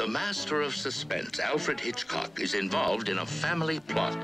The master of suspense, Alfred Hitchcock, is involved in a family plot.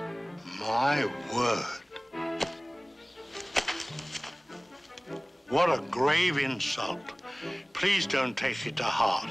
My word. What a grave insult. Please don't take it to heart.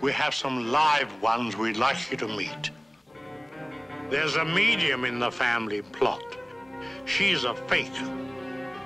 We have some live ones we'd like you to meet. There's a medium in the family plot. She's a fake.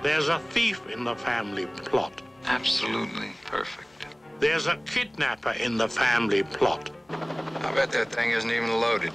There's a thief in the family plot. Absolutely perfect. There's a kidnapper in the family plot. I bet that thing isn't even loaded.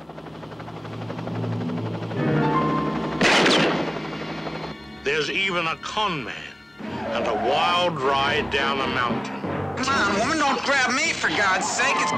There's even a con man and a wild ride down a mountain. Come on, woman, don't grab me, for God's sake. It's...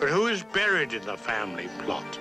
But who is buried in the family plot?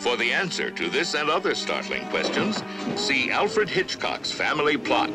For the answer to this and other startling questions, see Alfred Hitchcock's Family Plot.